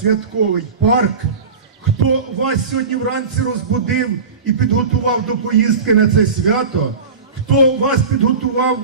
святковий парк. Хто вас сьогодні вранці розбудив і підготував до поїздки на це свято? Хто вас підготував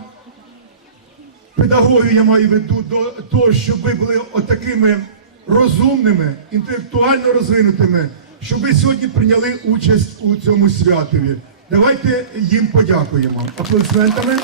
педагогів, я маю в виду, до того, щоб ви були отакими розумними, інтелектуально розвинутими, щоб ви сьогодні прийняли участь у цьому святові. Давайте їм подякуємо аплодисментами.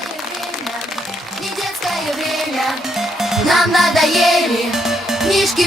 Нам надоели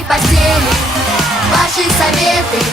постели. Ваши советы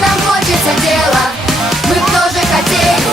Нам хочется дела. Мы тоже хотели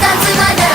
Танцевать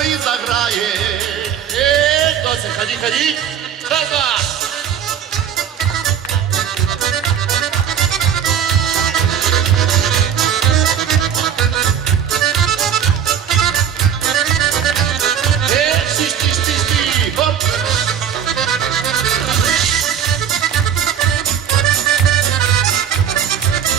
циганської заграє. Е, Дося, ході, ході, Раза!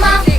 하지마.